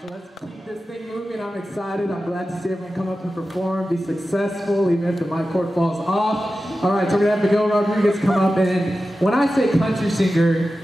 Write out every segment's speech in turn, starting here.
so let's keep this thing moving. I'm excited. I'm glad to see everyone come up and perform, be successful, even if the mic cord falls off. All right, so we're gonna have Miguel Rodriguez come up, and when I say country singer,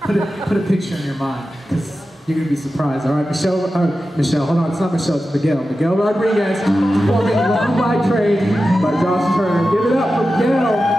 put a, put a picture in your mind, because you're gonna be surprised. All right, Michelle, uh, Michelle, hold on, it's not Michelle, it's Miguel. Miguel Rodriguez, performing Long Black Train by Josh Turner. Give it up for Miguel.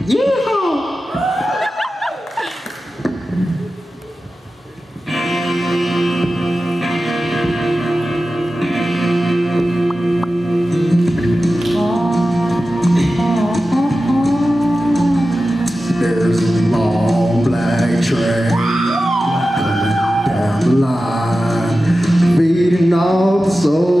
There's a long black train coming down the line, feeding all the souls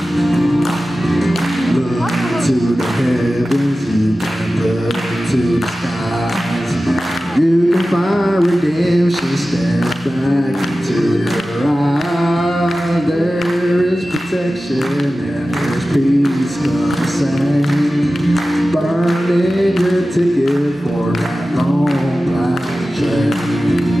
You can find redemption staring back into your eyes. There is protection and there's peace the same. Burning your ticket for that long black train.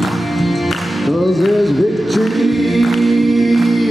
Cause there's victory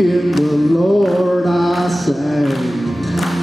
in the Lord, I say.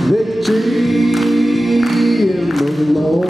Victory in the Lord.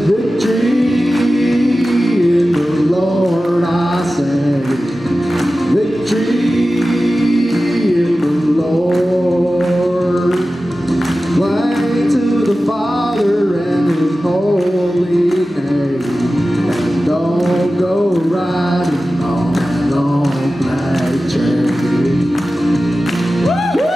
Victory in the Lord, I say. Victory in the Lord. To the Father and His holy name. And don't go riding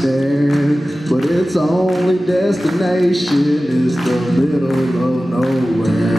But its only destination is the middle of nowhere.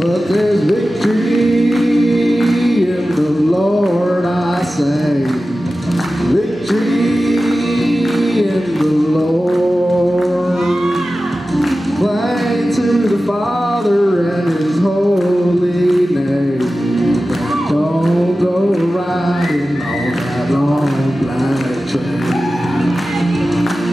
But there's victory in the Lord, I say. Victory in the Lord.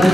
For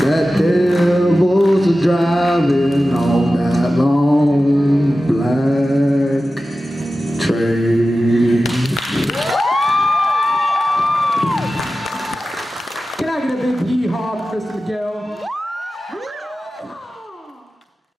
that devil's a drive.